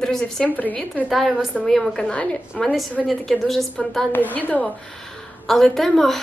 Друзі, всім привіт! Вітаю вас на моєму каналі. У мене сьогодні таке дуже спонтанне відео, але тема,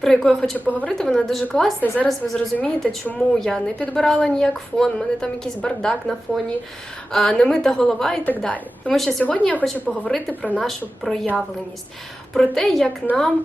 про яку я хочу поговорити, вона дуже класна. Зараз ви зрозумієте, чому я не підбирала ніяк фон, в мене там якийсь бардак на фоні, немита голова і так далі. Тому що сьогодні я хочу поговорити про нашу проявленість, про те, як нам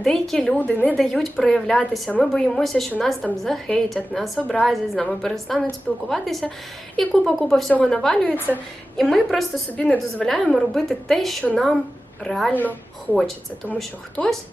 деякі люди не дають проявлятися. Ми боїмося, що нас там захейтять, нас образять, з нами перестануть спілкуватися, і купа-купа всього навалюється. І ми просто собі не дозволяємо робити те, що нам реально хочеться, тому що хтось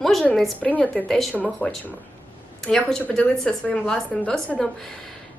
може не сприйняти те, що ми хочемо. Я хочу поділитися своїм власним досвідом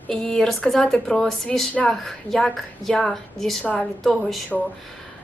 і розказати про свій шлях, як я дійшла від того, що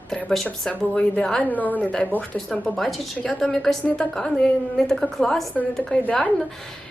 треба, щоб все було ідеально. Не дай Бог, хтось там побачить, що я там якась не така, не, не така класна, не така ідеальна.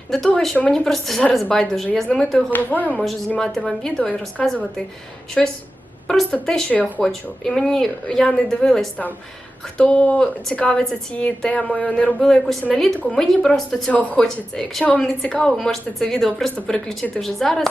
До того, що мені просто зараз байдуже. Я з намитою головою можу знімати вам відео і розказувати щось. Просто те, що я хочу. І мені я не дивилась там, хто цікавиться цією темою, не робила якусь аналітику. Мені просто цього хочеться. Якщо вам не цікаво, можете це відео просто переключити вже зараз.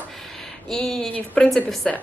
І, в принципі, все.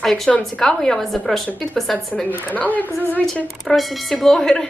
А якщо вам цікаво, я вас запрошую підписатися на мій канал, як зазвичай просять всі блогери.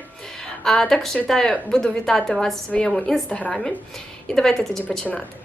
А також вітаю, буду вітати вас в своєму інстаграмі. І давайте тоді починати.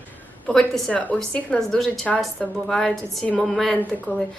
Погодьтеся, у всіх нас дуже часто бувають ці моменти, коли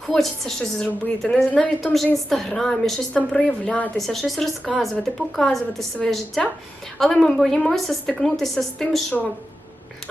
хочеться щось зробити, навіть в тому же інстаграмі, щось там проявлятися, щось розказувати, показувати своє життя. Але ми боїмося стикнутися з тим, що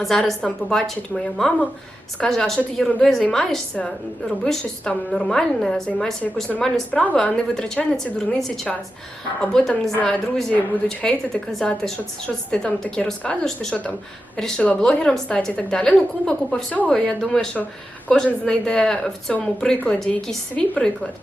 зараз там побачить моя мама, скаже, а що ти ерундою займаєшся? Роби щось там нормальне, займайся якоюсь нормальною справою, а не витрачай на ці дурниці час. Або там не знаю, друзі будуть хейтити, казати, що що ти там таке розказуєш, ти що там рішила блогером стати і так далі. Ну, купа, купа всього. Я думаю, що кожен знайде в цьому прикладі якийсь свій приклад.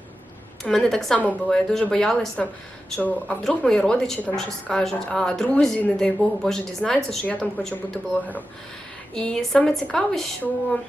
У мене так само було. Я дуже боялась там, що а вдруг мої родичі там щось скажуть, а друзі, не дай Богу, Боже, дізнаються, що я там хочу бути блогером. І саме цікаве, що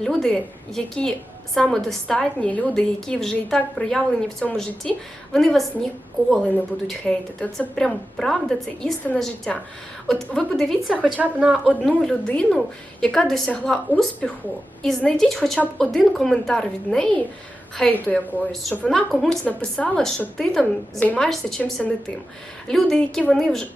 люди, які самодостатні, люди, які вже і так проявлені в цьому житті, вони вас ніколи не будуть хейтити. Це прям правда, це істина життя. От ви подивіться хоча б на одну людину, яка досягла успіху, і знайдіть хоча б один коментар від неї. Хейту якоїсь, щоб вона комусь написала, що ти там займаєшся чимось не тим. Люди, які вони вже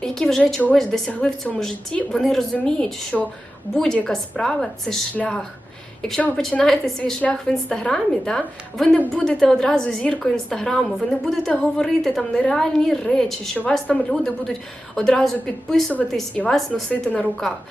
які вже чогось досягли в цьому житті, вони розуміють, що будь-яка справа це шлях. Якщо ви починаєте свій шлях в інстаграмі, да, ви не будете одразу зіркою інстаграму, ви не будете говорити там нереальні речі, що вас там люди будуть одразу підписуватись і вас носити на руках.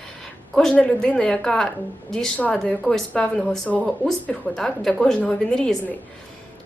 Кожна людина, яка дійшла до якогось певного свого успіху, так для кожного він різний.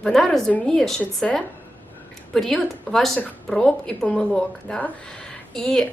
Вона розуміє, що це період ваших проб і помилок. Да? І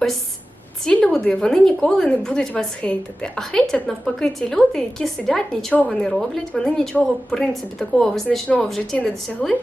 ось ці люди вони ніколи не будуть вас хейтити. А хейтять навпаки ті люди, які сидять, нічого не роблять, вони нічого, в принципі, такого визначного в житті не досягли.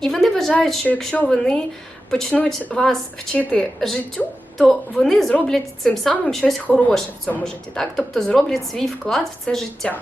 І вони вважають, що якщо вони почнуть вас вчити життю, то вони зроблять цим самим щось хороше в цьому житті, так? Тобто зроблять свій вклад в це життя.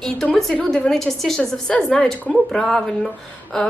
І тому ці люди вони частіше за все знають, кому правильно,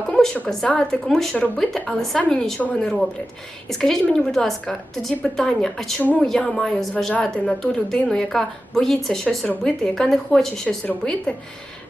кому що казати, кому що робити, але самі нічого не роблять. І скажіть мені, будь ласка, тоді питання: а чому я маю зважати на ту людину, яка боїться щось робити, яка не хоче щось робити?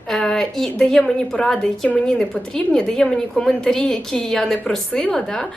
Е, і дає мені поради, які мені не потрібні, дає мені коментарі, які я не просила. Да?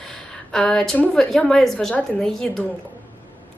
Е, чому я маю зважати на її думку?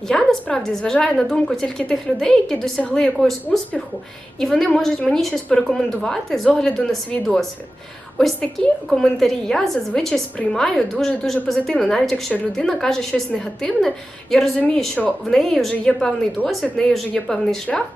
Я насправді зважаю на думку тільки тих людей, які досягли якогось успіху, і вони можуть мені щось порекомендувати з огляду на свій досвід. Ось такі коментарі я зазвичай сприймаю дуже-дуже позитивно. Навіть якщо людина каже щось негативне, я розумію, що в неї вже є певний досвід, в неї вже є певний шлях,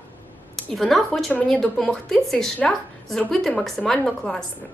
і вона хоче мені допомогти цей шлях зробити максимально класним.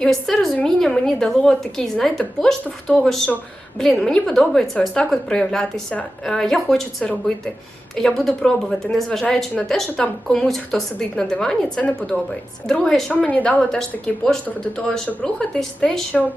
І ось це розуміння мені дало такий, знаєте, поштовх того, що блін, мені подобається ось так от проявлятися. Е, я хочу це робити. Я буду пробувати, незважаючи на те, що там комусь, хто сидить на дивані, це не подобається. Друге, що мені дало теж такий поштовх до того, щоб рухатись, те, що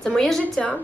це моє життя.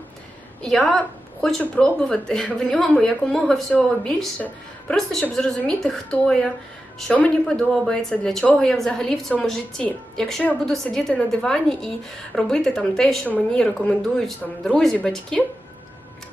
Я хочу пробувати в ньому якомога всього більше, просто щоб зрозуміти, хто я що мені подобається, для чого я взагалі в цьому житті. Якщо я буду сидіти на дивані і робити там те, що мені рекомендують там друзі, батьки,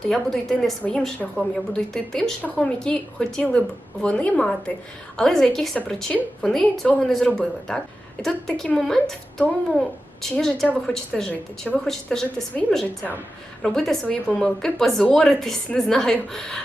то я буду йти не своїм шляхом, я буду йти тим шляхом, який хотіли б вони мати, але за якихось причин вони цього не зробили. Так? І тут такий момент в тому, чиє життя ви хочете жити? Чи ви хочете жити своїм життям, робити свої помилки, позоритись, не знаю,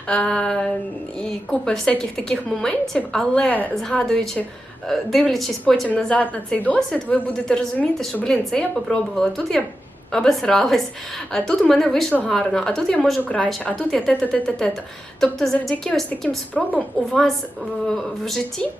е, і купа всяких таких моментів, але згадуючи, е, дивлячись потім назад на цей досвід, ви будете розуміти, що блін, це я попробувала, тут я. Обосралась, а тут у мене вийшло гарно, а тут я можу краще, а тут я те-те, те-те, те-те. Тобто, завдяки ось таким спробам у вас в, в житті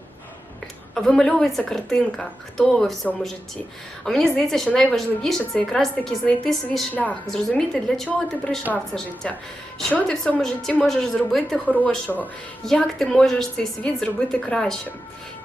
вимальовується картинка, хто ви в цьому житті. А мені здається, що найважливіше це якраз таки знайти свій шлях, зрозуміти, для чого ти прийшла в це життя, що ти в цьому житті можеш зробити хорошого, як ти можеш цей світ зробити кращим.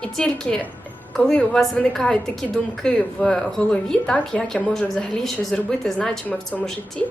І тільки коли у вас виникають такі думки в голові, так як я можу взагалі щось зробити значиме в цьому житті.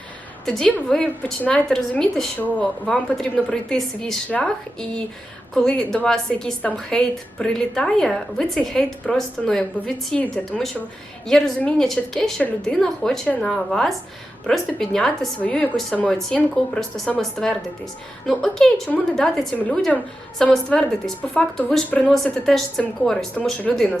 Тоді ви починаєте розуміти, що вам потрібно пройти свій шлях, і коли до вас якийсь там хейт прилітає, ви цей хейт просто ну якби відсієте, тому що є розуміння чітке, що людина хоче на вас просто підняти свою якусь самооцінку, просто самоствердитись. Ну окей, чому не дати цим людям самоствердитись? По факту, ви ж приносите теж цим користь, тому що людина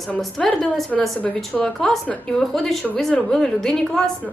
самоствердилась, вона себе відчула класно, і виходить, що ви зробили людині класно.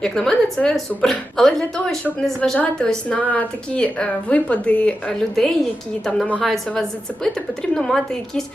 Як на мене, це супер. Але для того, щоб не зважати ось на такі е, випади е, людей, які там намагаються вас зацепити, потрібно мати якийсь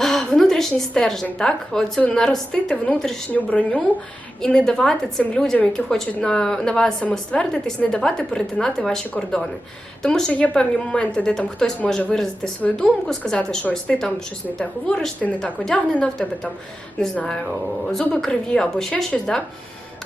е, внутрішній стержень, так оцю наростити внутрішню броню і не давати цим людям, які хочуть на, на вас самоствердитись, не давати перетинати ваші кордони. Тому що є певні моменти, де там хтось може виразити свою думку, сказати щось, ти там щось не те говориш, ти не так одягнена, в тебе там не знаю, зуби криві або ще щось. Да?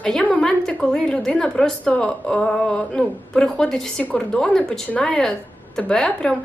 А є моменти, коли людина просто е, ну, переходить всі кордони, починає тебе прям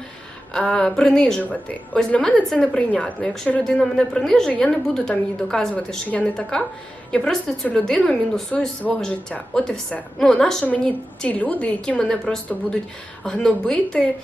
е, принижувати. Ось для мене це неприйнятно. Якщо людина мене принижує, я не буду там їй доказувати, що я не така. Я просто цю людину мінусую з свого життя. От і все. Ну, нащо мені ті люди, які мене просто будуть гнобити,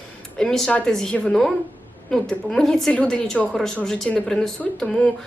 мішати з гівном. Ну, типу, мені ці люди нічого хорошого в житті не принесуть, тому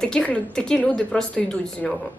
таких, такі люди просто йдуть з нього.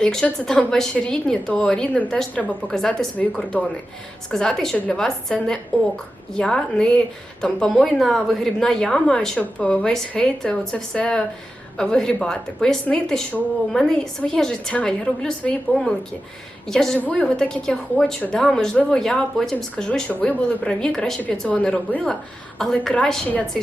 Якщо це там ваші рідні, то рідним теж треба показати свої кордони, сказати, що для вас це не ок. Я не там помойна вигрібна яма, щоб весь хейт, оце все вигрібати. Пояснити, що у мене своє життя, я роблю свої помилки. Я живу його так, як я хочу. Да, можливо, я потім скажу, що ви були праві, краще б я цього не робила, але краще я цей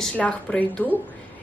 шлях пройду.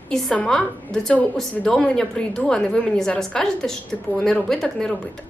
І сама до цього усвідомлення прийду, а не ви мені зараз кажете, що типу не роби так, не роби так.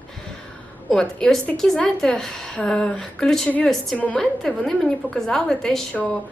От, і ось такі, знаєте, е, ключові ось ці моменти, вони мені показали те, що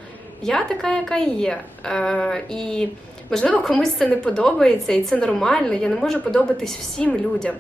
я така, яка і є. Е, І можливо, комусь це не подобається, і це нормально. Я не можу подобатись всім людям.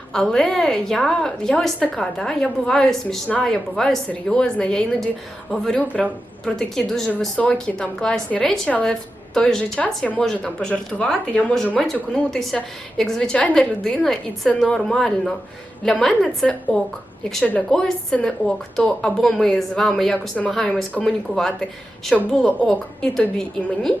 Але я, я ось така, да? я буваю смішна, я буваю серйозна, я іноді говорю про, про такі дуже високі, там класні речі, але в той же час я можу там пожартувати, я можу матюкнутися як звичайна людина, і це нормально. Для мене це ок. Якщо для когось це не ок, то або ми з вами якось намагаємось комунікувати, щоб було ок і тобі, і мені,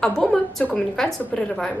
або ми цю комунікацію перериваємо.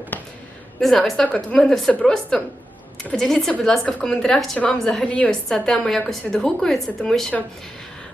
Не знаю, ось так от в мене все просто. Поділіться, будь ласка, в коментарях, чи вам взагалі ось ця тема якось відгукується, тому що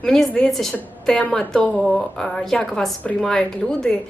мені здається, що тема того, як вас сприймають люди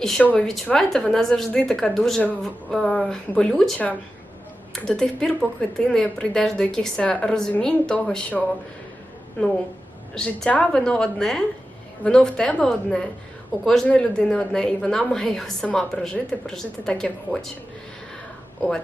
і що ви відчуваєте, вона завжди така дуже е, болюча до тих пір, поки ти не прийдеш до якихось розумінь того, що ну, життя воно одне, воно в тебе одне, у кожної людини одне, і вона має його сама прожити, прожити так, як хоче. От.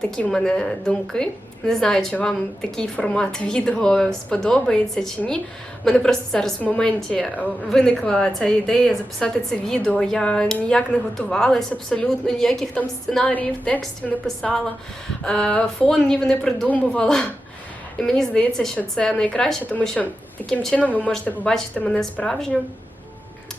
Такі в мене думки. Не знаю, чи вам такий формат відео сподобається чи ні. У мене просто зараз в моменті е, виникла ця ідея записати це відео. Я ніяк не готувалась, абсолютно ніяких там сценаріїв, текстів не писала, е, фонів не придумувала. І мені здається, що це найкраще, тому що таким чином ви можете побачити мене справжню,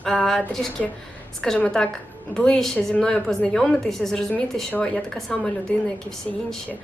а трішки, скажімо так, ближче зі мною познайомитися, зрозуміти, що я така сама людина, як і всі інші.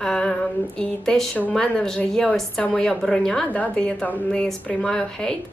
Ем, і те, що в мене вже є ось ця моя броня, да, де я там не сприймаю хейт,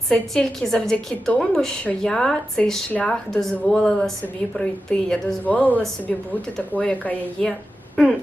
це тільки завдяки тому, що я цей шлях дозволила собі пройти. Я дозволила собі бути такою, яка я є.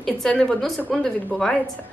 І це не в одну секунду відбувається.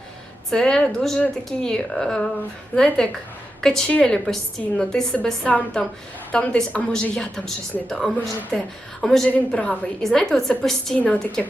Це дуже такий, е, знаєте, як качелі постійно, ти себе сам там, там десь, а може я там щось не то, а може те, а може він правий. І знаєте, оце постійно таке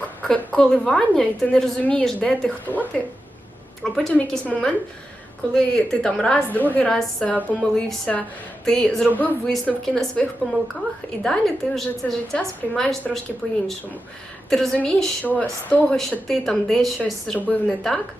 коливання, і ти не розумієш, де ти, хто ти. А потім якийсь момент, коли ти там раз, другий раз е, помилився, ти зробив висновки на своїх помилках, і далі ти вже це життя сприймаєш трошки по-іншому. Ти розумієш, що з того, що ти там десь щось зробив не так,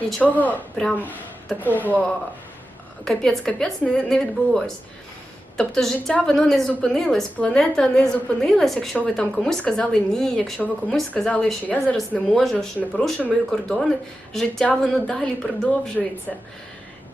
нічого прям такого капець-капець не, відбулось. Тобто життя воно не зупинилось, планета не зупинилась, якщо ви там комусь сказали ні, якщо ви комусь сказали, що я зараз не можу, що не порушую мої кордони, життя воно далі продовжується.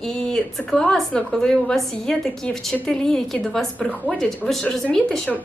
І це класно, коли у вас є такі вчителі, які до вас приходять. Ви ж розумієте, що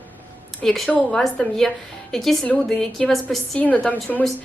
якщо у вас там є якісь люди, які вас постійно там чомусь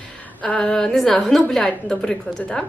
е, не знаю, гноблять, до прикладу, да?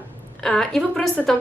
Е, і ви просто там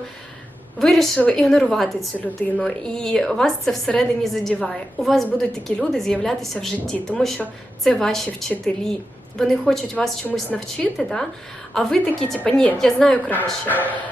вирішили ігнорувати цю людину, і вас це всередині задіває. У вас будуть такі люди з'являтися в житті, тому що це ваші вчителі. Вони хочуть вас чомусь навчити, да? а ви такі, типу, ні, я знаю краще.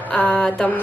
А, там,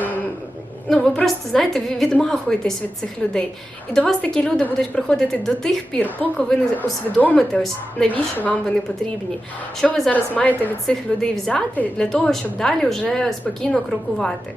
ну, ви просто знаєте, ві- відмахуєтесь від цих людей. І до вас такі люди будуть приходити до тих пір, поки ви не усвідомите, ось навіщо вам вони потрібні. Що ви зараз маєте від цих людей взяти для того, щоб далі вже спокійно крокувати.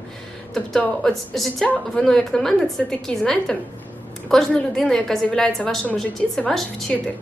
Тобто, от життя, воно, як на мене, це такі, знаєте, кожна людина, яка з'являється в вашому житті, це ваш вчитель.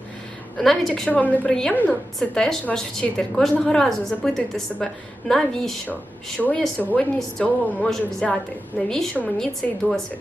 Навіть якщо вам неприємно, це теж ваш вчитель. Кожного разу запитуйте себе, навіщо? Що я сьогодні з цього можу взяти? Навіщо мені цей досвід?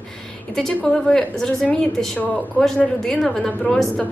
І тоді, коли ви зрозумієте, що кожна людина вона просто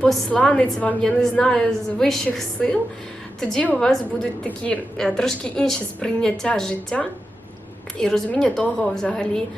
посланець вам, я не знаю, з вищих сил, тоді у вас будуть такі е, трошки інші сприйняття життя і розуміння того, взагалі,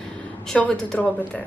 що ви тут робите.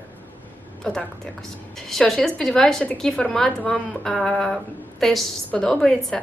Отак, от якось. Що ж, я сподіваюся, що такий формат вам а, теж сподобається.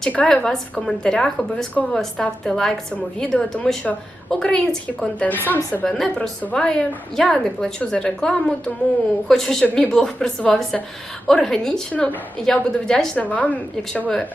Чекаю вас в коментарях. Обов'язково ставте лайк цьому відео, тому що український контент сам себе не просуває. Я не плачу за рекламу, тому хочу, щоб мій блог просувався органічно. І я буду вдячна вам, якщо ви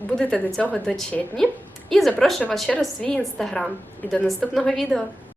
будете до цього дочетні. І запрошую вас в свій інстаграм. І до наступного відео.